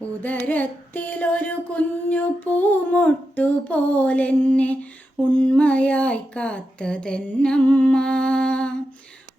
ഉദരത്തിലൊരു കുഞ്ഞു പൂമൊട്ടുപോലെന്നെ ഉണ്മയായി കാത്തതെന്നമ്മ.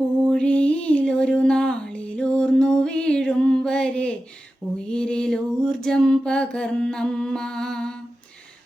ഊഴിയിലൊരു നാളിലൂർന്നു വീഴും വരെ ഉയിരിലൂർജം പകർന്നമ്മ.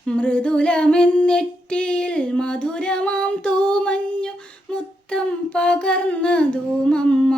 മൃദുലമെന്നെറ്റിയിൽ മധുരമാം തൂമഞ്ഞു മുത്തം പകർന്നതുമമ്മ.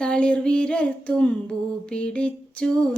തളിർവിരൽ തുമ്പു പിടിച്ചു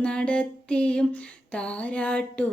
നടത്തിയും താരാട്ടുപാട്ടായി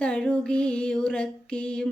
തഴുകിയുറക്കിയും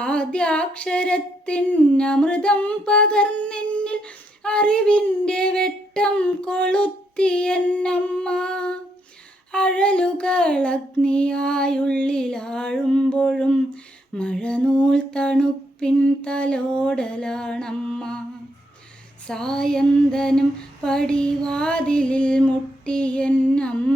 ആദ്യാക്ഷരത്തിൻ അമൃതം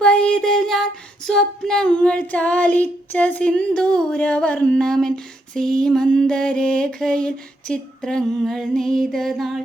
പൈതൽ ഞാൻ സ്വപ്നങ്ങൾ ചാലിച്ച സിന്ദൂരവർണമൻ സീമന്തരേഖയിൽ ചിത്രങ്ങൾ നെയ്ത നാൾ.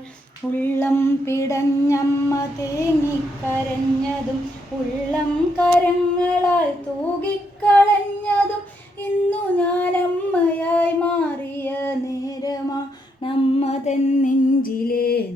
ഉള്ളം പിടഞ്ഞമ്മ തേങ്ങിക്കരഞ്ഞതും ഉള്ളം കരങ്ങളാൽ തൂകിക്കളഞ്ഞതും ഇന്നു ഞാൻ അമ്മയായി മാറിയ നേരമാ നമ്മ തൻ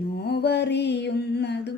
നോവറിയുന്നതും.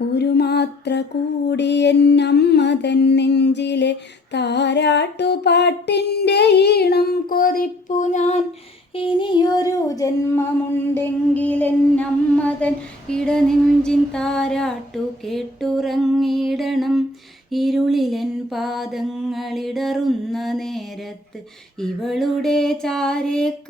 ഒരു മാത്ര കൂടി എന്നമ്മ തൻ നെഞ്ചിലെ താരാട്ടുപാട്ടിന്റെ ഈണം കൊതിപ്പു ഞാൻ. ഇനിയൊരു ജന്മമുണ്ടെങ്കിലെന്നമ്മ തൻ ഇടനെഞ്ചിൻ താരാട്ടു കേട്ടുറങ്ങിയിടണം. ഇരുളിലൻ പാദങ്ങളിടറുന്ന നേരത്ത് ഇവളുടെ ചാരെ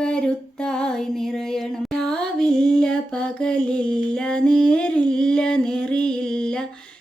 കരുത്തായി നിറയണം. രാവില്ല പകലില്ല നേരില്ല നെറിയില്ല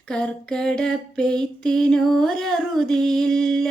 കർക്കട പെയ്ത്തിനോരറുതിയില്ല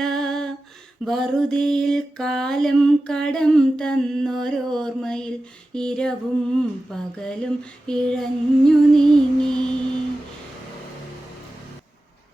വറുതിയിൽ കാലം കടം തന്നൊരോർമ്മയിൽ ഇരവും പകലും ഇഴഞ്ഞു നീങ്ങി.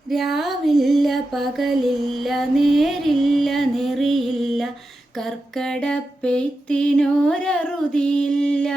രാവില്ല പകലില്ല നേരില്ല നെറിയില്ല. കർക്കട പെയ്ത്തിനോരറുതിയില്ല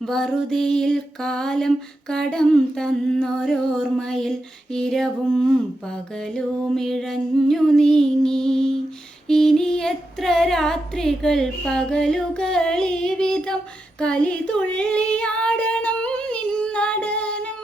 വറുതിയിൽ കാലം കടം തന്നൊരോർമ്മയിൽ ഇരവും പകലും ഇഴഞ്ഞു നീങ്ങി. ഇനി എത്ര രാത്രികൾ പകലുകൾ ഈ വിധം കലിതുള്ളിയാടണം നിന്നടനം.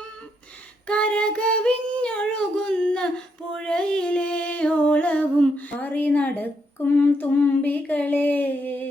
കരകവിഞ്ഞൊഴുകുന്ന പുഴയിലെ ഓളവും മാറി നടക്കും തുമ്പികളെ.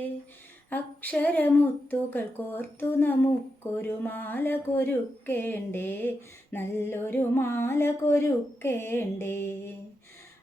അക്ഷരമുത്തുകൾ കോർത്തു നമുക്കൊരു മാല കൊരുക്കേണ്ടേ? നല്ലൊരു മാല കൊരുക്കേണ്ടേ?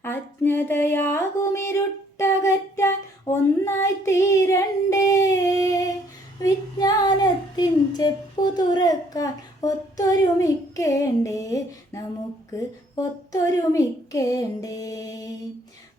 അജ്ഞതയാകുമിരുട്ടകറ്റാൻ ഒന്നായി തീരണ്ടേ? വിജ്ഞാനത്തിൻ ചെപ്പു തുറക്കാൻ ഒത്തൊരുമിക്കേണ്ടേ? നമുക്ക് ഒത്തൊരുമിക്കേണ്ടേ?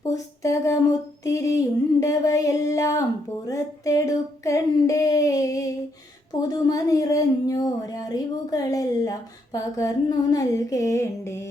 പുസ്തകമൊത്തിരിയുണ്ടവയെല്ലാം പുറത്തെടുക്കണ്ടേ? പുതുമ നിറഞ്ഞോരറിവുകളെല്ലാം പകർന്നു നൽകേണ്ടേ?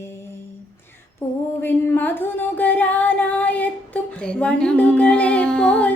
പൂവിൻ മധുനുകരാനായെത്തും വണ്ടുകളെ പോൽ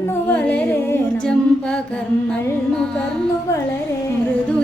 നുകർന്നു പകർന്നൾ നുകർന്നു വളരേ മൃദുലമെന്നെറ്റിയിൽ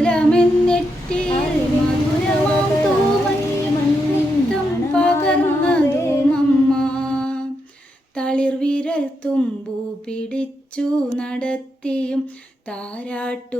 തളിർവിരൽ തുമ്പു പിടിച്ചു നടത്തിയും താരാട്ടുപാട്ടായി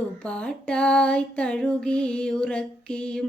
തഴുകിയുറക്കിയും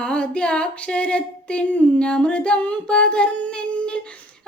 ആദ്യാക്ഷരത്തിൻ അമൃതം പകർന്നിന്നിൽ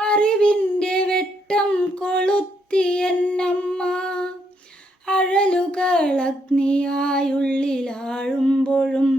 അറിവിന്റെ വെട്ടം കൊളുത്തിയെന്നമ്മ അഴലുകൾ അഗ്നിയായുള്ളിലാഴുമ്പോഴും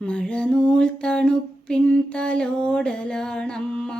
മഴനൂൽ തണുപ്പിൻ തലോടലാണമ്മ.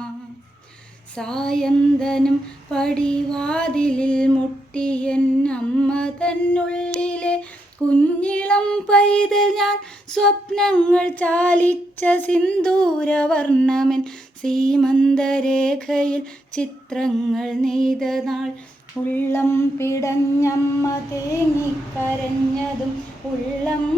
സായന്തനം പടിവാതിലിൽ മുട്ടിയൻ അമ്മ തന്നുള്ളിലെ കുഞ്ഞിളം പൈതൽ ഞാൻ സ്വപ്നങ്ങൾ ചാലിച്ച സിന്ദൂരവർണമൻ സീമന്തരേഖയിൽ ചിത്രങ്ങൾ നെയ്ത നാൾ ഉള്ളം പിടഞ്ഞമ്മ തേങ്ങിക്കരഞ്ഞതും ഉള്ളം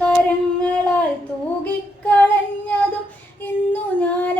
കരങ്ങളാൽ തൂകിക്കളഞ്ഞതും ഇന്നു ഞാൻ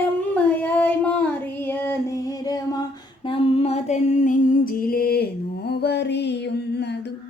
നമ്മതൻ നെഞ്ചിലെ നോവറിയുന്നതും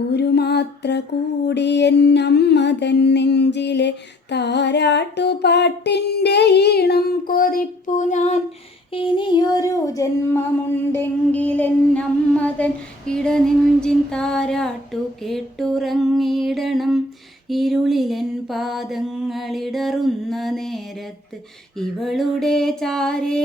ഒരു മാത്ര കൂടി എന്നമ്മ തൻ നെഞ്ചിലെ താരാട്ടുപാട്ടിന്റെ ഈണം കൊതിപ്പു ഞാൻ. ഇനിയൊരു ജന്മമുണ്ടെങ്കിൽ എന്നമ്മ തൻ ഇടനെഞ്ചിൻ താരാട്ടു കേട്ടുറങ്ങിയിടണം. ഇരുളിലൻ പാദങ്ങളിടറുന്ന നേരത്ത് ഇവളുടെ ചാരേ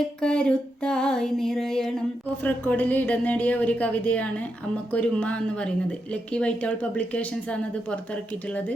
കരുത്തായി നിറയണം. ഓഫ് റെക്കോർഡിൽ ഇടം നേടിയ ഒരു കവിതയാണ് അമ്മക്കൊരുമ്മ എന്ന് പറയുന്നത്. ലക്കി വൈറ്റ് ഔൾ പബ്ലിക്കേഷൻസ് ആണ് അത് പുറത്തിറക്കിയിട്ടുള്ളത്.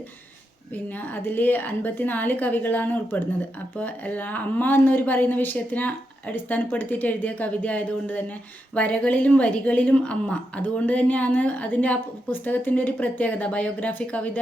പിന്നെ അതിൽ അൻപത്തിനാല് കവികളാണ് ഉൾപ്പെടുന്നത്. അപ്പോൾ എല്ലാ അമ്മ എന്നൊരു പറയുന്ന വിഷയത്തിനെ അടിസ്ഥാനപ്പെടുത്തിയിട്ട് എഴുതിയ കവിത ആയതുകൊണ്ട് തന്നെ വരകളിലും വരികളിലും അമ്മ. അതുകൊണ്ട് തന്നെയാണ് അതിന്റെ ആ പുസ്തകത്തിന്റെ ഒരു പ്രത്യേകത. ബയോഗ്രാഫി കവിത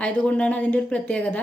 ആയതുകൊണ്ടാണ് അതിന്റെ ഒരു പ്രത്യേകത.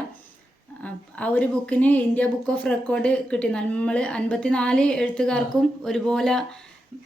ആ ഒരു ബുക്കിന് ഇന്ത്യ ബുക്ക് ഓഫ് റെക്കോർഡ് കിട്ടി. നമ്മൾ അൻപത്തിനാല് എഴുത്തുകാർക്കും ഒരുപോലെ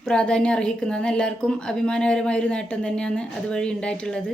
പ്രാധാന്യം അർഹിക്കുന്നതാണ്. എല്ലാവർക്കും അഭിമാനകരമായ ഒരു നേട്ടം തന്നെയാണ് അതുവഴി ഉണ്ടായിട്ടുള്ളത്.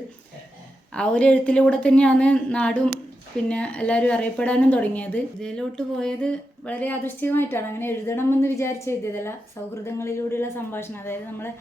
ആ ഒരു എഴുത്തിലൂടെ തന്നെയാണ് നാടും പിന്നെ എല്ലാവരും അറിയപ്പെടാനും തുടങ്ങിയത്. ഇതിലോട്ട് പോയത് വളരെ യാദൃശ്ചികമായിട്ടാണ് അങ്ങനെ എഴുതണമെന്ന് വിചാരിച്ച് എഴുതിയതല്ല സൗഹൃദങ്ങളിലൂടെയുള്ള സംഭാഷണം. അതായത് നമ്മളെ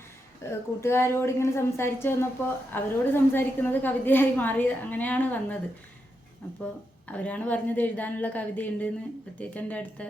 കൂട്ടുകാരോട് ഇങ്ങനെ സംസാരിച്ചു വന്നപ്പോൾ അവരോട് സംസാരിക്കുന്നത് കവിതയായി മാറി അങ്ങനെയാണ് വന്നത്. അപ്പോൾ അവരാണ് പറഞ്ഞത് എഴുതാനുള്ള കവിതയുണ്ട് എന്ന് പ്രത്യേകിച്ച് എന്റെ അടുത്ത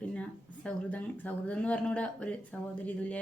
പിന്നെ സൗഹൃദം സൗഹൃദം എന്ന് പറഞ്ഞുകൂടെ ഒരു സഹോദരി തുല്യ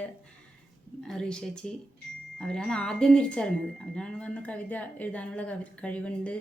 റീഷേച്ചി അവരാണ് ആദ്യം തിരിച്ചറിഞ്ഞത്. അവരാണ് പറഞ്ഞ കവിത എഴുതാനുള്ള കവി കഴിവുണ്ട്.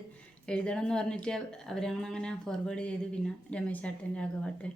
എഴുതണം എന്ന് പറഞ്ഞിട്ട് അവരങ്ങനെ അങ്ങനെ ഫോർവേഡ് ചെയ്ത് പിന്നെ രമേശ് ചാട്ടൻ രാഘവാട്ടൻ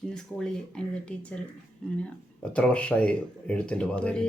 പിന്നെ സ്കൂളിൽ അനിത ടീച്ചർ അങ്ങനെ എത്ര വർഷമായി എഴുത്തിന്റെ ഒരു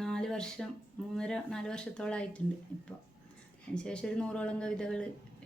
നാല് വർഷം മൂന്നര നാല് വർഷത്തോളം ആയിട്ടുണ്ട് ഇപ്പോൾ അതിനുശേഷം ഒരു നൂറോളം കവിതകൾ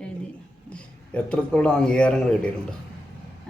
എഴുതി. എത്രത്തോളം അംഗീകാരങ്ങൾ കിട്ടിയിട്ടുണ്ട്?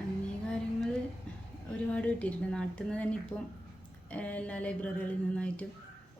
അംഗീകാരങ്ങൾ ഒരുപാട് കിട്ടിയിട്ടുണ്ട്. നാട്ടിൽ നിന്ന് തന്നെ ഇപ്പം എല്ലാ ലൈബ്രറികളിൽ നിന്നായിട്ടും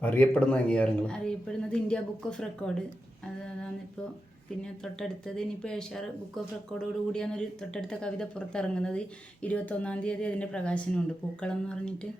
അറിയപ്പെടുന്ന അംഗീകാരങ്ങൾ അറിയപ്പെടുന്നത് ഇന്ത്യ ബുക്ക് ഓഫ് റെക്കോർഡ് അതാണിപ്പോൾ പിന്നെ തൊട്ടടുത്തത് ഇനിയിപ്പോൾ ഏഷ്യാറ് ബുക്ക് ഓഫ് റെക്കോർഡോട് കൂടിയാണ് ഒരു തൊട്ടടുത്ത കവിത പുറത്തിറങ്ങുന്നത്. ഇരുപത്തൊന്നാം തീയതി അതിന്റെ പ്രകാശനമുണ്ട്. പൂക്കളം എന്ന് പറഞ്ഞിട്ട്.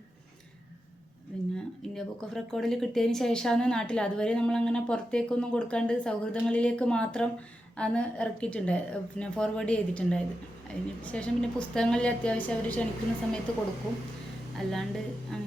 പിന്നെ ഇന്ത്യ ബുക്ക് ഓഫ് റെക്കോർഡിൽ കിട്ടിയതിന് ശേഷമാണ് നാട്ടിൽ. അതുവരെ നമ്മളങ്ങനെ പുറത്തേക്കൊന്നും കൊടുക്കാണ്ട് സൗഹൃദങ്ങളിലേക്ക് മാത്രം അന്ന് ഇറക്കിയിട്ടുണ്ട്. പിന്നെ ഫോർവേഡ് ചെയ്തിട്ടുണ്ടായത്. അതിന് ശേഷം പിന്നെ പുസ്തകങ്ങളിൽ അത്യാവശ്യം അവർ ക്ഷണിക്കുന്ന സമയത്ത് കൊടുക്കും. അല്ലാണ്ട് അങ്ങനെയില്ല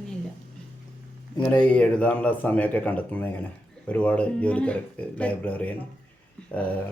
ഇങ്ങനെ ഈ എഴുതാനുള്ള സമയമൊക്കെ കണ്ടെത്തുന്നത് എങ്ങനെ? ഒരുപാട് ജോലി തിരക്ക് ലൈബ്രറിയൻ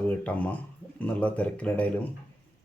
വീട്ടമ്മ എന്നുള്ള തിരക്കിനിടയിലും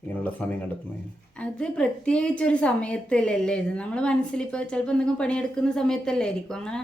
ഇങ്ങനെയുള്ള സമയം കണ്ടെത്തുന്നത് അത് പ്രത്യേകിച്ച് ഒരു സമയത്തല്ലേ എഴുതുന്നത് നമ്മൾ മനസ്സിൽ ഇപ്പോൾ ചിലപ്പോൾ എന്തെങ്കിലും പണിയെടുക്കുന്ന സമയത്തല്ലേ ആയിരിക്കും. അങ്ങനെ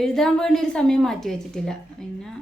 എഴുതാൻ വേണ്ടി ഒരു സമയം മാറ്റി വെച്ചിട്ടില്ല. പിന്നെ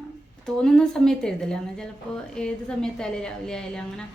തോന്നുന്ന സമയത്ത് എഴുതില്ല എന്നാൽ ചിലപ്പോൾ ഏത് സമയത്തായാലും രാവിലെ ആയാലും അങ്ങനെ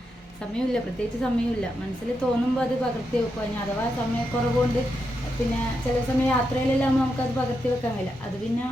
സമയമില്ല. പ്രത്യേകിച്ച് സമയമില്ല. മനസ്സിൽ തോന്നുമ്പോൾ അത് പകർത്തി വെക്കുക അഥവാ സമയക്കുറവ് കൊണ്ട് പിന്നെ ചില സമയം യാത്രയിലെല്ലാം നമുക്കത് പകർത്തി വെക്കാൻ കഴിയില്ല. അത് പിന്നെ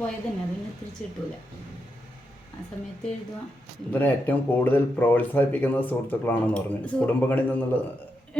പോയത് തന്നെ അത് പിന്നെ തിരിച്ചു കിട്ടൂല. ആ സമയത്ത് എഴുതുക ഇതിനെ ഏറ്റവും കൂടുതൽ പ്രോത്സാഹിപ്പിക്കുന്ന സുഹൃത്തുക്കളാണെന്ന് പറഞ്ഞു. കുടുംബങ്ങളിൽ നിന്നുള്ള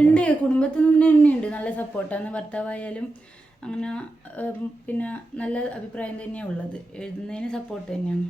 ഉണ്ട്. കുടുംബത്തിൽ നിന്ന് തന്നെയുണ്ട് നല്ല സപ്പോർട്ടാണ്. ഭർത്താവായാലും അങ്ങനെ പിന്നെ നല്ല അഭിപ്രായം തന്നെയാണ് ഉള്ളത്. എഴുതുന്നതിന് സപ്പോർട്ട് തന്നെയാണ്.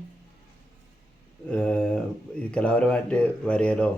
കലാപരമായിട്ട് വരയലോ?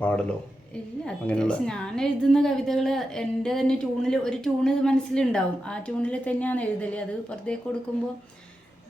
പാടലോ? ഇല്ല അത്യാവശ്യം ഞാൻ എഴുതുന്ന കവിതകൾ എന്റെ തന്നെ ട്യൂണിൽ ഒരു ട്യൂണ് മനസ്സിലുണ്ടാവും. ആ ട്യൂണിൽ തന്നെയാണ് എഴുതൽ. അത് പുറത്തേക്ക് കൊടുക്കുമ്പോൾ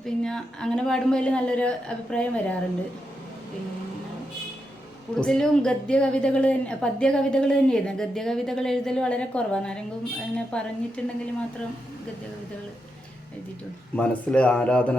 പിന്നെ അങ്ങനെ പാടുമ്പോൾ അതിൽ നല്ലൊരു അഭിപ്രായം വരാറുണ്ട്. പിന്നെ കൂടുതലും ഗദ്യ കവിതകൾ തന്നെ പദ്യ കവിതകൾ തന്നെ എഴുതാം ഗദ്യ കവിതകൾ എഴുതൽ വളരെ കുറവാണ് ആരെങ്കിലും അങ്ങനെ പറഞ്ഞിട്ടുണ്ടെങ്കിൽ മാത്രം ഗദ്യ കവിതകൾ എഴുതിയിട്ടുള്ളൂ. മനസ്സിലെ ആരാധന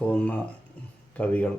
തോന്നുന്ന കവികൾ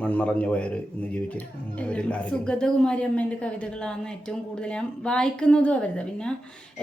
മൺമറഞ്ഞ വയറ് ഇന്ന് ജീവിച്ചിരിക്കുന്നു. സുഗതകുമാരി അമ്മേന്റെ കവിതകളാണ് ഏറ്റവും കൂടുതൽ ഞാൻ വായിക്കുന്നതും അവരുടെ. പിന്നെ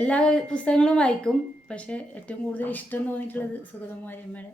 എല്ലാ പുസ്തകങ്ങളും വായിക്കും പക്ഷേ ഏറ്റവും കൂടുതൽ ഇഷ്ടം തോന്നിയിട്ടുള്ളത് സുഗതകുമാരി അമ്മയുടെ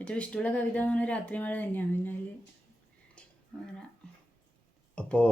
ഏറ്റവും ഇഷ്ടമുള്ള കവിത എന്ന് പറഞ്ഞാൽ രാത്രിമഴ തന്നെയാണ്. പിന്നെ അതിൽ അപ്പോൾ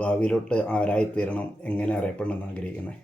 ഭാവിയിലോട്ട് ആരായിത്തീരണം എങ്ങനെ അറിയപ്പെടണമെന്ന് ആഗ്രഹിക്കുന്നത്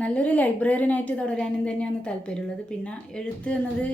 നല്ലൊരു ലൈബ്രറിയനായിട്ട് തുടരാനും തന്നെയാണ് താല്പര്യമുള്ളത്. പിന്നെ എഴുത്ത് എന്നത്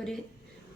ഒരു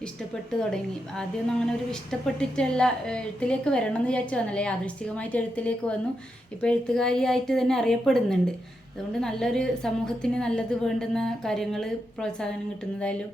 ഇഷ്ടപ്പെട്ട് തുടങ്ങി. ആദ്യമൊന്നും അങ്ങനെ ഒരു ഇഷ്ടപ്പെട്ടിട്ടല്ല എഴുത്തിലേക്ക് വരണം എന്ന് വിചാരിച്ചു വന്നല്ലേ? യാദൃശ്ചികമായിട്ട് എഴുത്തിലേക്ക് വന്നു. ഇപ്പോൾ എഴുത്തുകാരിയായിട്ട് തന്നെ അറിയപ്പെടുന്നുണ്ട്. അതുകൊണ്ട് നല്ലൊരു സമൂഹത്തിന് നല്ലത് വേണ്ടുന്ന കാര്യങ്ങൾ പ്രോത്സാഹനം കിട്ടുന്നതായാലും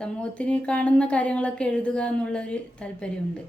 സമൂഹത്തിന് കാണുന്ന കാര്യങ്ങളൊക്കെ എഴുതുക എന്നുള്ളൊരു താല്പര്യമുണ്ട്.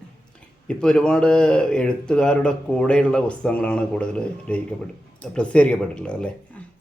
ഇപ്പോൾ ഒരുപാട് എഴുത്തുകാരുടെ കൂടെയുള്ള പുസ്തകങ്ങളാണ് കൂടുതൽ രചിക്കപ്പെട്ട് പ്രസിദ്ധീകരിക്കപ്പെട്ടിട്ടുള്ളത് അല്ലേ?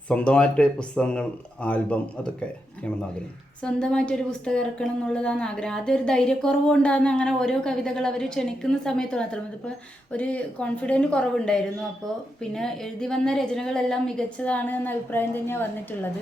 സ്വന്തമായിട്ട് പുസ്തകങ്ങൾ ആൽബം അതൊക്കെ ചെയ്യണമെന്ന് ആഗ്രഹം സ്വന്തമായിട്ടൊരു പുസ്തകം ഇറക്കണം എന്നുള്ളതാണ് ആഗ്രഹം. ഒരു ധൈര്യക്കുറവ് കൊണ്ടാണ് അങ്ങനെ ഓരോ കവിതകൾ അവർ ക്ഷണിക്കുന്ന സമയത്ത് മാത്രം. ഇതിപ്പോൾ ഒരു കോൺഫിഡന്റ് കുറവുണ്ടായിരുന്നു. അപ്പോൾ പിന്നെ എഴുതി വന്ന രചനകളെല്ലാം മികച്ചതാണ് എന്ന അഭിപ്രായം തന്നെയാണ് വന്നിട്ടുള്ളത്.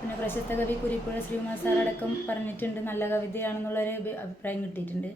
പിന്നെ പ്രശസ്ത കവി കുരിപ്പുഴ ശ്രീകുമാർ സാറടക്കം പറഞ്ഞിട്ടുണ്ട് നല്ല കവിതയാണെന്നുള്ളൊരു അഭി- അഭിപ്രായം കിട്ടിയിട്ടുണ്ട്.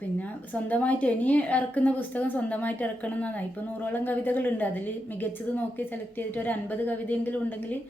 പിന്നെ സ്വന്തമായിട്ട് ഇനി ഇറക്കുന്ന പുസ്തകം സ്വന്തമായിട്ട് ഇറക്കണം എന്നാണ്. ഇപ്പോൾ നൂറോളം കവിതകളുണ്ട്. അതിൽ മികച്ചത് നോക്കി സെലക്ട് ചെയ്തിട്ട് ഒരു അൻപത് കവിതയെങ്കിലും ഉണ്ടെങ്കിൽ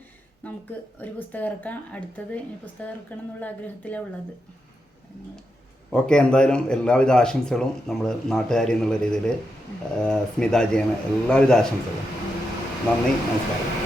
നമുക്ക് ഒരു പുസ്തകം ഇറക്കാം. അടുത്തത് ഇനി പുസ്തകം ഇറക്കണം എന്നുള്ള ആഗ്രഹത്തിലാണ് ഉള്ളത്. ഓക്കെ എന്തായാലും എല്ലാവിധ ആശംസകളും നമ്മൾ നാട്ടുകാരി എന്നുള്ള രീതിയിൽ സ്മിത ചെയ്യണ എല്ലാവിധ ആശംസകളും. നന്ദി നമസ്കാരം.